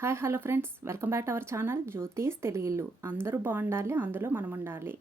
Hi hello friends. Welcome back to our channel Jyothi's తెలుగులు అందరూ బాగుండాలి అందులో మనం ఉండాలి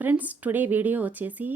ఫ్రెండ్స్ టుడే వీడియో వచ్చేసి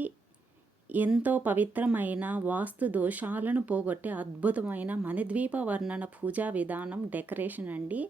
ఎంతో పవిత్రమైన వాస్తు దోషాలను పోగొట్టే అద్భుతమైన మణిద్వీప వర్ణన పూజా విధానం డెకరేషన్ అండి.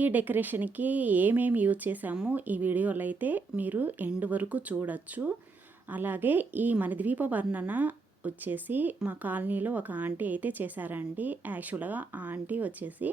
ఈ డెకరేషన్కి ఏమేమి యూజ్ చేశామో ఈ వీడియోలో అయితే మీరు ఎండ్ వరకు చూడొచ్చు. అలాగే ఈ మణిద్వీప వర్ణన వచ్చేసి మా కాలనీలో ఒక ఆంటీ అయితే చేశారండి. యాక్చువల్గా ఆ ఆంటీ వచ్చేసి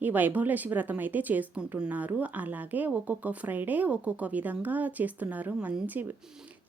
ఈ వైభవలక్ష్మి వ్రతం అయితే చేసుకుంటున్నారు. అలాగే ఒక్కొక్క ఫ్రైడే ఒక్కొక్క విధంగా చేస్తున్నారు. మంచి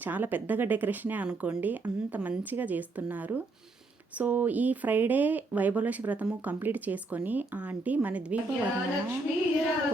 చాలా పెద్దగా డెకరేషనే అనుకోండి అంత మంచిగా చేస్తున్నారు. సో ఈ ఫ్రైడే వైభవలక్ష్మి వ్రతము కంప్లీట్ చేసుకొని ఆంటీ మన ద్వీపవర్ణ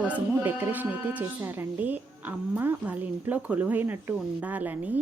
కోసము డెకరేషన్ అయితే చేశారండి. అమ్మ వాళ్ళ ఇంట్లో కొలువైనట్టు ఉండాలని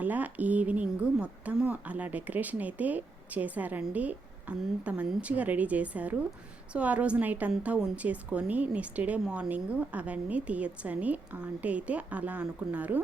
అలా ఈవినింగ్ మొత్తము అలా డెకరేషన్ అయితే చేశారండి. అంత మంచిగా రెడీ చేశారు. సో ఆ రోజు నైట్ అంతా ఉంచేసుకొని నెక్స్ట్ డే మార్నింగ్ అవన్నీ తీయచ్చని ఆంటీ అయితే అలా అనుకున్నారు.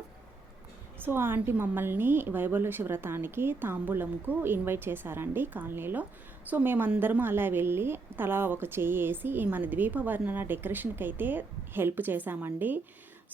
సో ఆంటీ మమ్మల్ని వైభవలక్ష్మి వ్రతానికి తాంబూలంకు ఇన్వైట్ చేశారండి కాలనీలో. సో మేమందరం అలా వెళ్ళి తలా ఒక చెయ్యి వేసి ఈ మన ద్వీపవర్ణన డెకరేషన్కి అయితే హెల్ప్ చేశామండి.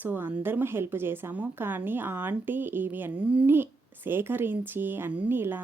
సో అందరం హెల్ప్ చేశాము కానీ ఆంటీ ఇవి అన్నీ సేకరించి అన్నీ ఇలా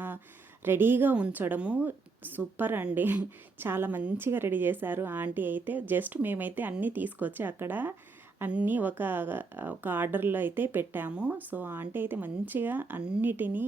రెడీగా ఉంచడము సూపర్ అండి. చాలా మంచిగా రెడీ చేశారు ఆంటీ అయితే. జస్ట్ మేమైతే అన్నీ తీసుకొచ్చి అక్కడ అన్నీ ఒక ఒక ఆర్డర్లో అయితే పెట్టాము. సో ఆంటీ అయితే మంచిగా అన్నిటినీ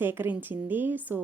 సేకరించింది. సో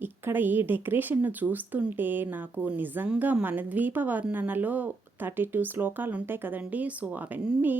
ఇక్కడ ఈ డెకరేషన్ను చూస్తుంటే నాకు నిజంగా మన ద్వీప వర్ణనలో థర్టీ టూ శ్లోకాలు ఉంటాయి కదండి. సో అవన్నీ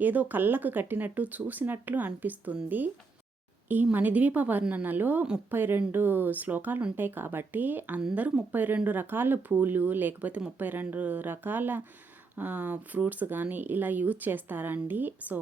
ఏదో కళ్ళకు కట్టినట్టు చూసినట్లు అనిపిస్తుంది. ఈ మణిద్వీప వర్ణనలో ముప్పై రెండు శ్లోకాలు ఉంటాయి కాబట్టి అందరూ ముప్పై రెండు రకాల పూలు లేకపోతే ముప్పై రెండు రకాల ఫ్రూట్స్ కానీ ఇలా యూజ్ చేస్తారండి. సో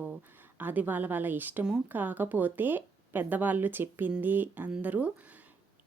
అది వాళ్ళ వాళ్ళ ఇష్టము. కాకపోతే పెద్దవాళ్ళు చెప్పింది అందరూ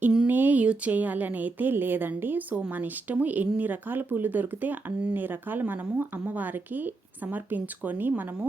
ఇన్నే యూజ్ చేయాలని అయితే లేదండి. సో మన ఇష్టము ఎన్ని రకాల పూలు దొరికితే అన్ని రకాలు మనము అమ్మవారికి సమర్పించుకొని మనము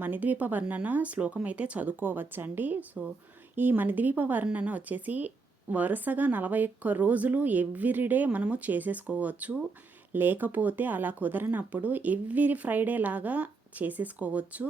మణిద్వీప వర్ణన శ్లోకం అయితే చదువుకోవచ్చండి. సో ఈ మణిద్వీప వర్ణన వచ్చేసి వరుసగా నలభై ఒక్క రోజులు ఎవ్రీడే మనము చేసేసుకోవచ్చు. లేకపోతే అలా కుదరనప్పుడు ఎవ్రీ ఫ్రైడే లాగా చేసేసుకోవచ్చు.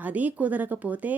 అది కుదరకపోతే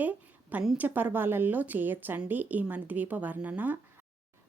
పంచపర్వాలలో చేయొచ్చండి ఈ మణిద్వీప వర్ణన.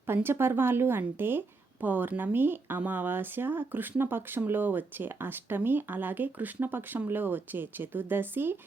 పంచపర్వాలు అంటే పౌర్ణమి అమావాస్య కృష్ణపక్షంలో వచ్చే అష్టమి అలాగే కృష్ణపక్షంలో వచ్చే చతుర్దశి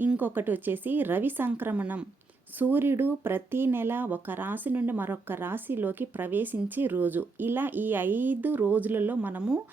ఇంకొకటి వచ్చేసి రవి సంక్రమణం. సూర్యుడు ప్రతి నెల ఒక రాశి నుండి మరొక రాశిలోకి ప్రవేశించే రోజు. ఇలా ఈ ఐదు రోజులలో మనము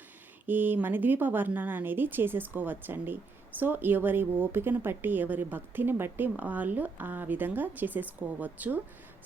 ఈ మణిద్వీప వర్ణన అనేది చేసేసుకోవచ్చండి. సో ఎవరి ఓపికను బట్టి ఎవరి భక్తిని బట్టి వాళ్ళు ఆ విధంగా చేసేసుకోవచ్చు.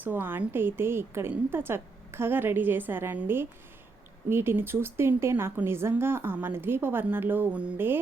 సో ఆంటీ అయితే ఇక్కడ ఎంత చక్కగా రెడీ చేశారండి. వీటిని చూస్తుంటే నాకు నిజంగా మన ద్వీపవర్ణలో ఉండే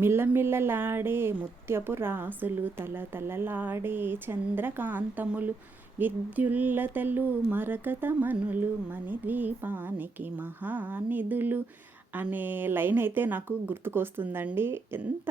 మిల్లమిల్లలాడే ముత్యపు రాసులు తల తలలాడే చంద్రకాంతములు విద్యుల్లతలు మరకతమనులు మణి ద్వీపానికి మహానిధులు అనే లైన్ అయితే నాకు గుర్తుకొస్తుందండి. ఎంత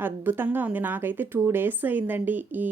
అద్భుతంగా ఉంది. నాకైతే టూ డేస్ అయిందండి ఈ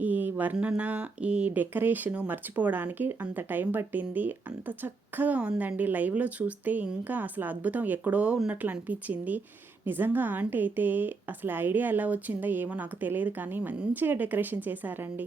ఈ వర్ణన ఈ డెకరేషను మర్చిపోవడానికి అంత టైం పట్టింది. అంత చక్కగా ఉందండి. లైవ్లో చూస్తే ఇంకా అసలు అద్భుతం ఎక్కడో ఉన్నట్లు అనిపించింది. నిజంగా ఆంటీ అయితే అసలు ఐడియా ఎలా వచ్చిందో ఏమో నాకు తెలియదు కానీ మంచిగా డెకరేషన్ చేశారండి.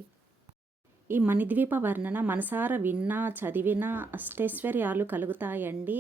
ఈ మణిద్వీప వర్ణన మనసార విన్నా చదివినా అష్టైశ్వర్యాలు కలుగుతాయండి.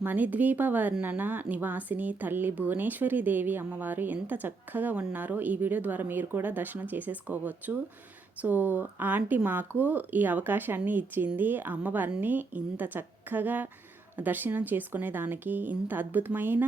మణిద్వీప వర్ణన నివాసిని తల్లి భువనేశ్వరి దేవి అమ్మవారు ఎంత చక్కగా ఉన్నారో ఈ వీడియో ద్వారా మీరు కూడా దర్శనం చేసేసుకోవచ్చు. సో ఆంటీ మాకు ఈ అవకాశాన్ని ఇచ్చింది. అమ్మవారిని ఇంత చక్కగా దర్శనం చేసుకునే దానికి ఇంత అద్భుతమైన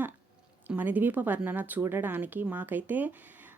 మణిద్వీప వర్ణన చూడడానికి మాకైతే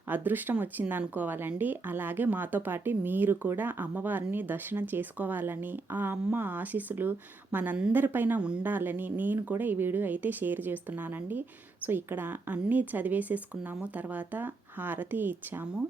అదృష్టం వచ్చింది అనుకోవాలండి అలాగే మాతో పాటు మీరు కూడా అమ్మవారిని దర్శనం చేసుకోవాలని ఆ అమ్మ ఆశీస్సులు మనందరిపైన ఉండాలని నేను కూడా ఈ వీడియో అయితే షేర్ చేస్తున్నానండి. సో ఇక్కడ అన్నీ చదివేసేసుకున్నాము తర్వాత హారతి ఇచ్చాము.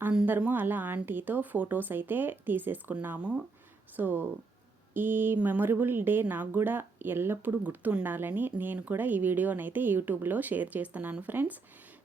అందరము అలా ఆంటీతో ఫొటోస్ అయితే తీసేసుకున్నాము. సో ఈ మెమొరబుల్ డే నాకు కూడా ఎల్లప్పుడూ గుర్తుండాలని నేను కూడా ఈ వీడియోనైతే యూట్యూబ్లో షేర్ చేస్తున్నాను ఫ్రెండ్స్.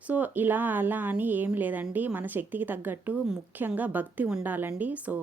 సో ఇలా అలా అని ఏం లేదండి. మన శక్తికి తగ్గట్టు ముఖ్యంగా భక్తి ఉండాలండి. సో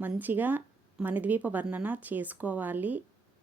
మంచిగా మణిద్వీప వర్ణన చేసుకోవాలి.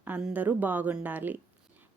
అందరూ బాగుండాలి.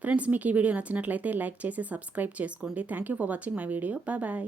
ఫ్రెండ్స్ మీకు ఈ వీడియో నచ్చినట్లయితే లైక్ చేసి సబ్స్క్రైబ్ చేసుకోండి. Thank you for watching my video. Bye bye.